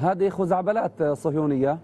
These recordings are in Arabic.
هذه خزعبلات صهيونية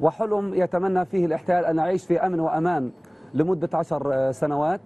وحلم يتمنى فيه الاحتلال أن نعيش في أمن وأمان لمدة عشر سنوات.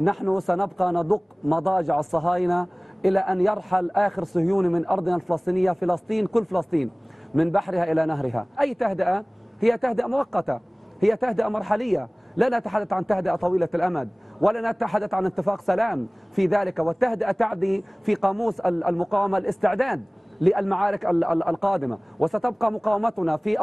نحن سنبقى ندق مضاجع الصهاينة إلى أن يرحل آخر صهيوني من أرضنا الفلسطينية فلسطين كل فلسطين من بحرها إلى نهرها. أي تهدئة؟ هي تهدئة مؤقتة هي تهدئة مرحلية. لا نتحدث عن تهدئة طويلة الأمد ولا نتحدث عن اتفاق سلام في ذلك. والتهدئة تعدي في قاموس المقاومة الاستعداد. للمعارك القادمة. وستبقى مقاومتنا في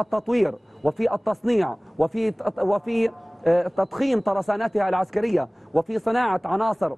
التطوير وفي التصنيع وفي وفي تضخيم طرساناتها العسكرية وفي صناعة عناصر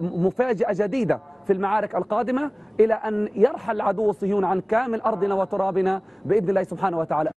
مفاجئة جديدة في المعارك القادمة إلى أن يرحل العدو الصهيوني عن كامل أرضنا وترابنا بإذن الله سبحانه وتعالى.